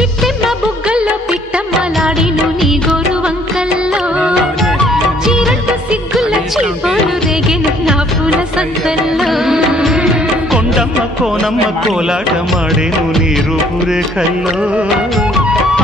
చిట్టెమ్మ బుగ్గల్లో పిట్టమ్మలాడిను నీ గోరు వంకల్లో. చీరట్టు సిగ్గుల చీపాలు రేగెను నా పూల సంతల్లో. కొండమ్మ కోనమ్మ కోలాట మాడేను నీ రూపురేఖల్లో.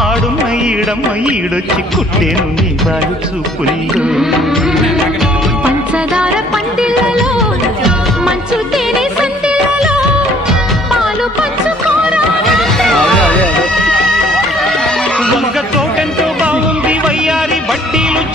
ఆడుమ్మ ఈడమ్మ ఈడొచ్చి కుట్టేను నీ బాలు చూపుల్లో పంచదార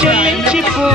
వేటాడుకో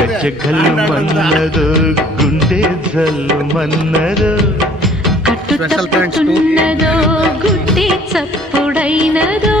గజ్జగల్లు మన్నదో గుండె జల్లు మన్నదో. కట్టు Special thanks to- తప్పుతున్నదో గుడ్డి చప్పుడైనదో.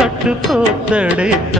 తట్టుకోతడే